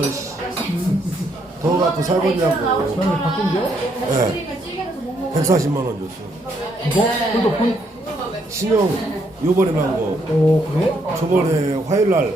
없어. 씨. 더 갖고 살겠냐고. 저는 바꾼 게? 예. 140만 원 줬어. 뭐? 그래도 본, 신용 요번에 나온 거. 어, 그래? 저번에 화요일 날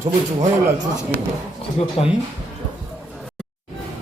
저번 주 화요일 날 주식인 거. 가볍다잉?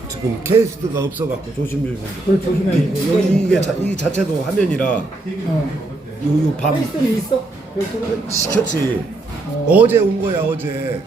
지금 케이스가 없어 갖고 조심조심. 그걸 조심해야지. 여기 이게 자, 이 자체도 화면이라 어. 요요밤 시스템이 있어? 시켰지. 어제 온 거야 어제.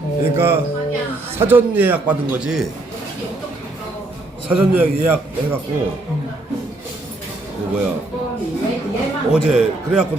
그러니까 사전 예약 받은 거지. 사전 예약 예약 해갖고 그 뭐야 어제 그래갖고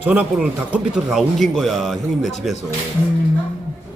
전화번호를 다 컴퓨터로 다 옮긴 거야 형님네 집에서.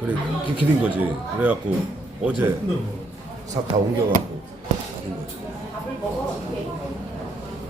그래 기- 기린 거지. 그래갖고 어제 싹 다 옮겨갖고 기린 거지.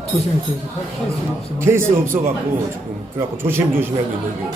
조심해, 조심해. 케이스 없어. 케이스 없어갖고 지금 그래갖고 조심조심 하고 있는 게.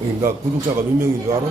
여기 나 구독자가 몇 명인 줄 알아?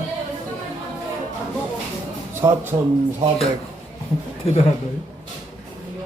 4,400, 대단하다.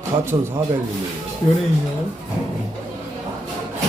4,400명이에요. 연예인이야.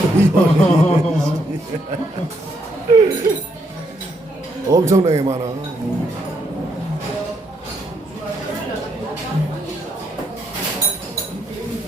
엄청나게 많아.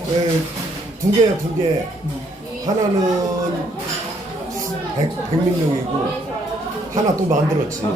네, 두 개, 두 개. 하나는 백, 백민명이고, 하나 또 만들었지. 네.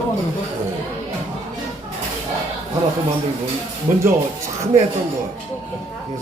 하나 또 만들고, 먼저 처음에 했던 거,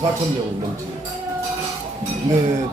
4천 명 넘지. 근데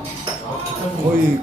거의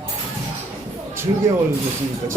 7개월 됐으니까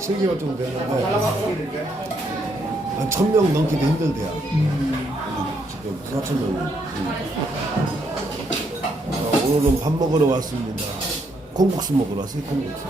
7개월 정도 됐는데 한 1000명 넘기도 힘들대요. 지금 4,000명. 어, 오늘은 밥 먹으러 왔습니다. 콩국수 먹으러 왔어요, 콩국수.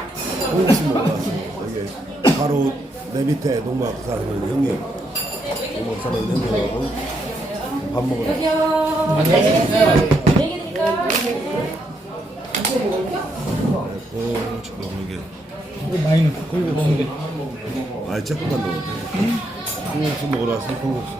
왔어요. 여기 바로 내 밑에 농막 사는 형님. 농막 사는 형님하고 밥 왔어요. 어, 지금 이게 이거 많이 넣고, 이거 먹는 게. 아, 조금만 돼. 콩국수 먹으러 왔어, 콩국수.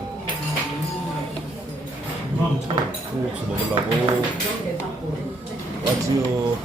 콩국수 먹으려고 왔지요.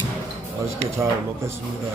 맛있게 잘 먹겠습니다.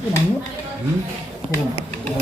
이거 맞나? 응? 이거. 어.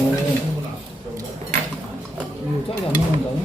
짜게 안 먹는다니?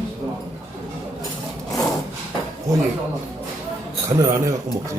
거의 간을 안 해갖고 먹지.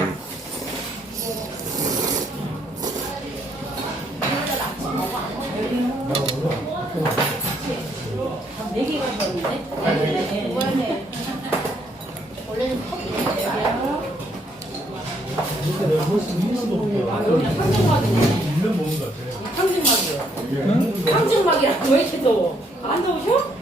왜 이렇게 더워? 안 더우셔?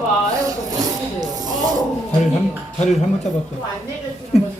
봐, 이거 또 다리를 한, 다리를 잘못 잡았어.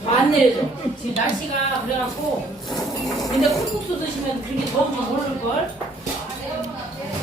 안 내려져. 지금 날씨가 그래갖고. 근데 콩국수 드시면 그렇게 더운지 모를걸?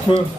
그,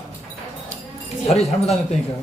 다리 잘못 당했다니까.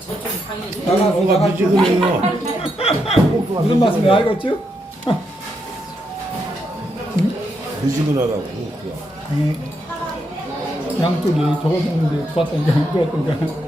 저쪽 방이. 나가, 나가. 미지근해요. 무슨 말씀이야, 알겠죠? 미지근하다고. 콩국수가. 아니, 양쪽이 저거 먹는데 좋았던가, 그렇던가.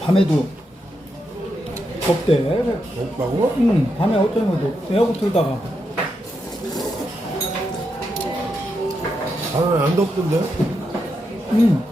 밤에도 덥대. 덥다고? 응, 밤에 어쩌면 에어컨 틀다가. 나는 안 덥던데? 응.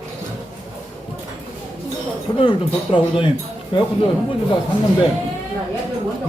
초저녁 좀 덥더라 그러더니 에어컨 틀어 선물 주다가 샀는데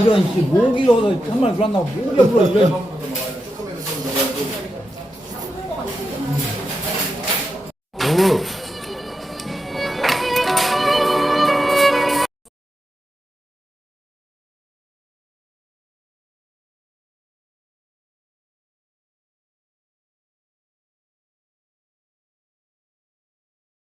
이런 씨 모기가 한마리 불안나고 모기가 불어 이런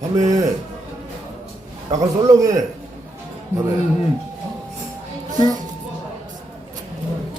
밤에 약간 썰렁해. 밤에. 응. 응.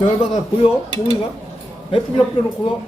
열받아 보여 모기가 예쁘게 잡혀놓고서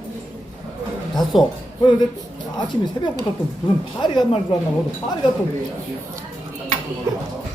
잤어. 그런데 아침에 새벽부터 또 무슨 파리가 한 마리 들어왔나 보다. 파리가 또.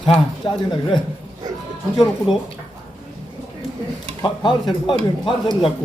자, 짜증나 그래. 중켜놓고도 파, 파리새를, 파리, 파리새를 잡고.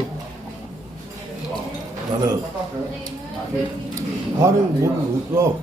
나는 파를 모르겠어.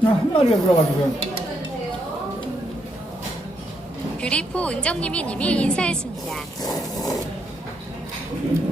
그냥 한 마리가 들어가지고. 뷰리포 은정님이 님이 인사했습니다.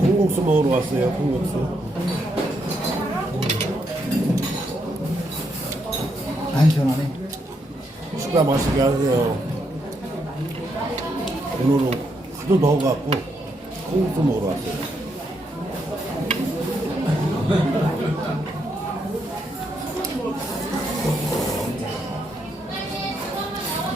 콩국수 먹으러 왔어요. 콩국수. 안 시원하네. 식사 맛있게 하세요. 오늘은 하도 더워갖고 콩국수 먹으러 왔어요.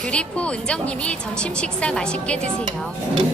뷰리포 은정님이 점심 식사 맛있게 드세요. 네,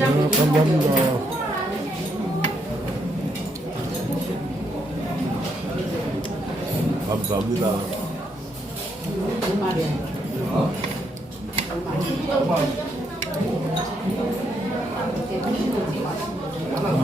감사합니다.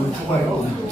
감사합니다.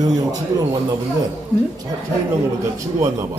주영이 형 친구랑 왔나 본데 차, 차 있는 거 보니까 친구 왔나 봐.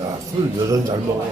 야, 술 여전 잘 먹어.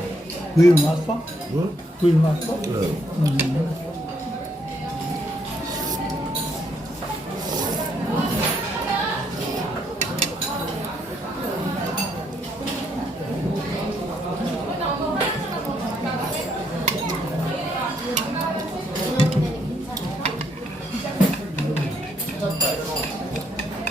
부인 왔어? 응? 부인 왔어? 그래.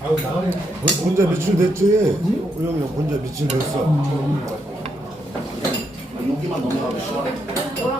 본- 본자 며칠 됐지? 우영이 형 본자 며칠 됐어.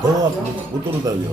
더워갖고 못, 못 돌아다녀.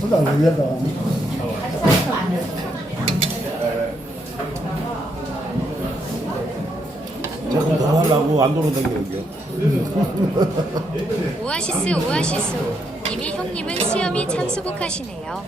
그다 여기다. 조금 더 하려고 안 돌아다니는 게. 오아시스 오아시스. 님이 형님은 수염이 참 수북하시네요.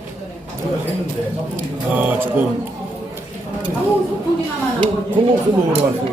아, 지금 먹으러 왔어요.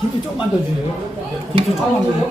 김치 조금만 더 주세요. 김치 조금만 더 주세요.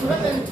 그러면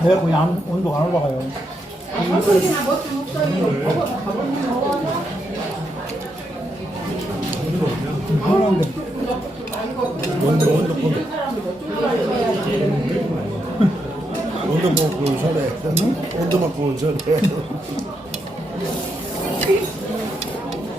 배가 그냥 안- 온도가 안 올라가요. 그런데 원도 원도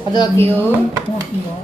가져갈게요. 고맙습니다.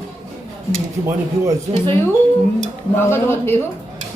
이렇게 많이 필요했어? 됐어요? 안 가져가도 돼요?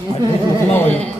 고마워요.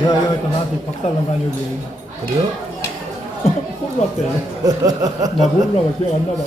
제가 여기 또 나한테 박살난 거 아니고 그래요? 몰랐대. 나 모르라고 기억 안 나봐.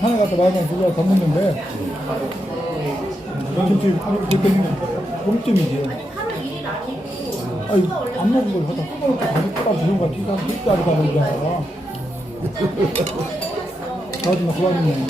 하나 갖다 말만 불러 더 먹는데. 김치 일일 아니고 아니 안 먹은 걸 갖다 뜯어놓고 다시 뜯어 주는 거야. 뒤가 뒤까지 가고 있잖아 나중에 그 와중에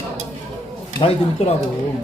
나이 좀 있더라고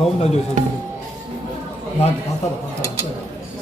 그 가온 날도 있었는데 나한테 다 사라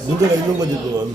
문제가 있는 거지 그건.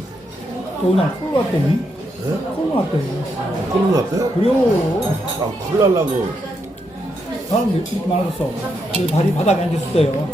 저 오늘 콜로 왔더니? 예? 콜로 왔더니. 큰일 났대? 그래요. 아 큰일 날라고. 사람들이 이렇게 많아졌어. 그 다리 바닥에 앉았어요.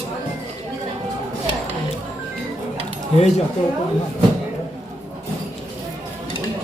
돼지가 떨어졌거든요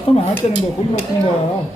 처음에 안할 때는 거 고기 먹는 거야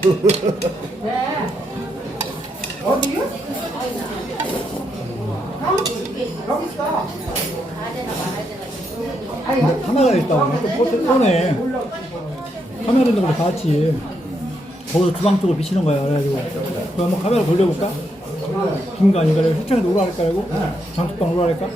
근데 카메라 있다고. 또 꽂- 꺼내 카메라 있는 거 같이. 거기서 주방 쪽으로 비치는 거야. 그래가지고 그럼 한번 카메라 돌려볼까? 중간이 그래 휴창에도 오라 할까? 그리고 장식방 오라 할까?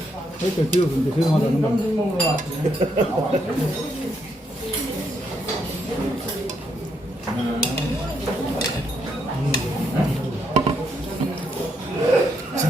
이렇게 이제 죄송하다는 거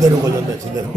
야 지대로 걸렸네 지대로.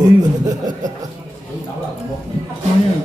아니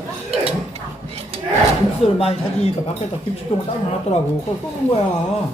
김치를 많이 찾으니까 밖에다 김치통을 따로 놨더라고 그걸 쏘는 거야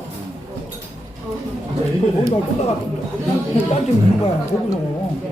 그걸 거기다 쏘다가 그냥 딴짓 넣는 거야 거기서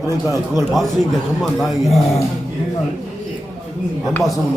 그러니까 그걸 봤으니까 정말 다행이지. 안 봤으면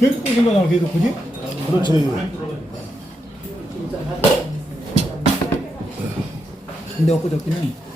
계속 쏘는 거잖아 계속 그지? 그렇지. 근데 엊그저께는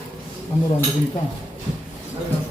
아무도 안 들으니까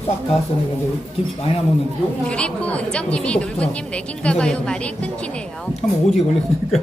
싹 닿았어 내가 이제 김치 많이 남았는데도 유리포 은정님이 놀부님 렉인가봐요 말이 끊기네요. 한번 오지게 걸렸으니까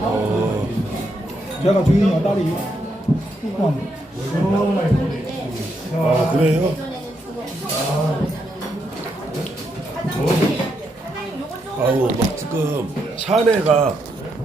어. 제가 주인이와 딸이 조금 아 그래요? 아우 막 지금 차 안에가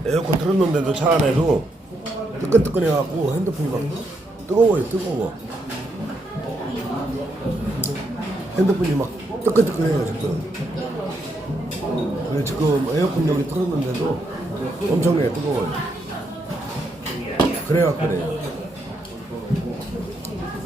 에어컨 틀었는데도 차 안에도 뜨끈뜨끈해갖고 핸드폰이 막 뜨거워요 뜨거워 핸드폰이 막 뜨끈뜨끈해요 지금 그래 지금 에어컨 여기 틀었는데도 엄청나게 뜨거워요 그래갖고 그래요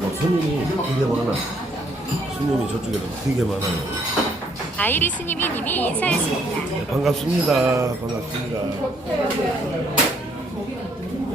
막 손님이 되게 많아 손님이 저쪽에도 되게 많아요 아이리스님이 님이 인사했습니다. 네, 반갑습니다. 반갑습니다.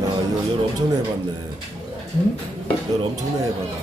야, 이거 열 엄청나게 해봤네. 열 엄청나게 해봤다.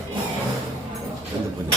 핸드폰이.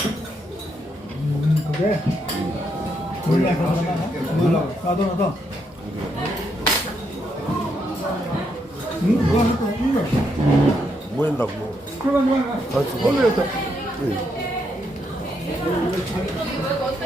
음, 그게 몰라 몰라 나도 나도 응? 그거 할거 없는 뭐 한다고? 뭐. 그러면 그만 단수 올려줬어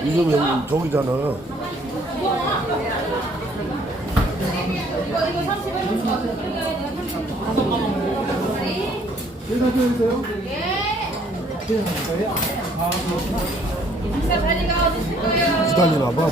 요즘 여기 저기잖아. 여기 다 줘주세요 기다리나 봐.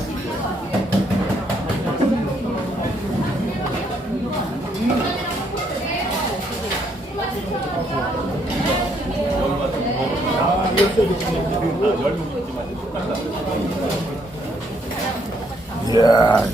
이야,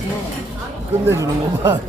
끝내주는구만.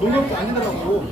농협도 아니더라고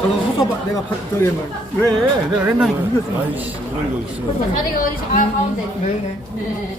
저는 소서 내가 파, 저기 뭐, 왜 내가 옛날에 이겼어 아이씨, 그러고 있으면 자리가 어디 가 가운데. 네네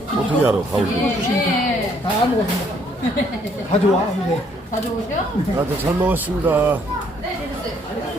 어떻게 알아, 가오지? 네. 다 먹었습니다 다 좋아 근데 가져오셔? 나도 잘 먹었습니다.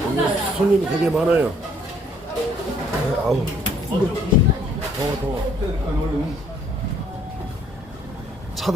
여기 손님이 되게 많아요. 네, 아우. 더워, 더워.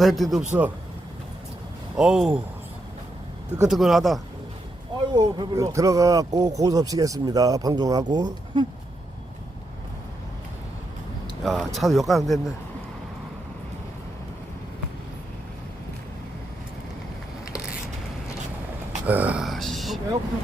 할 데도 없어. 어우, 뜨끈뜨끈하다. 아이고 배불러 들어가고 고섭 시겠습니다. 방종하고. 야, 차도 역가는 됐네. 아, 씨. 에어컨